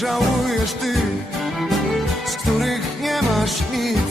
żałujesz ty, z których nie masz nic.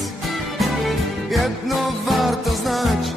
Jedno warto znać,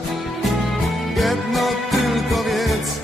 jedno tylko wiedz,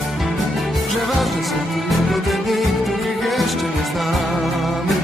że ważne są tylko te dni, których jeszcze nie znamy.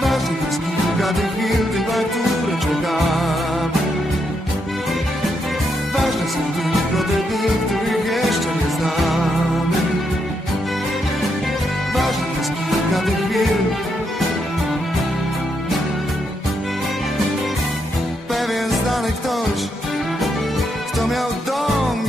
Ważnych jest kilka tych chwil, tych, na które czekamy. Ważne są tylko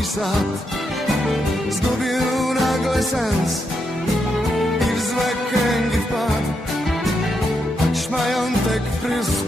sad, zgubił nagle sens i w złe kręgi wpadł. Choć majątek prysł,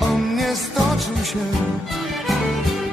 on nie stoczył się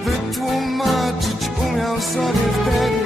wytłumaczyć umiał sobie wtedy,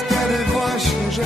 wtedy właśnie, że,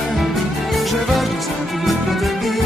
że ważne są tylko te dni,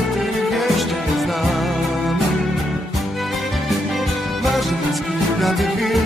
jeszcze nie znamy. Ważne jest kilka tych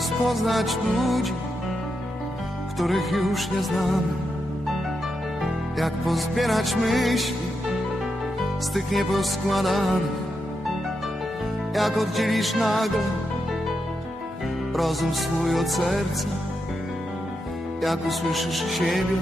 rozpoznać ludzi, których już nie znamy, jak pozbierać myśli z tych nieposkładanych, jak oddzielisz nagle rozum swój od serca, jak usłyszysz siebie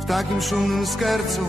w takim szumnym skercu,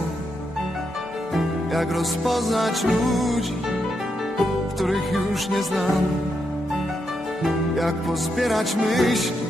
jak rozpoznać ludzi, których już nie znamy jak pozbierać myśli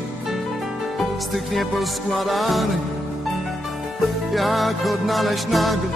z tych nieposkładanych, jak odnaleźć nagle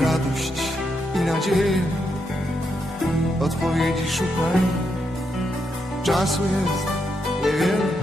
radość i nadzieję. Odpowiedzi szukaj, czasu jest niewiele.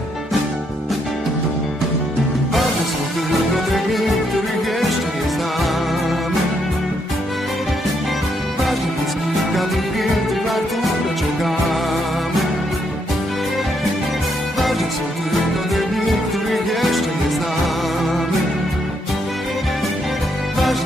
Ważne są tylko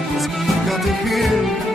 diz que got to hear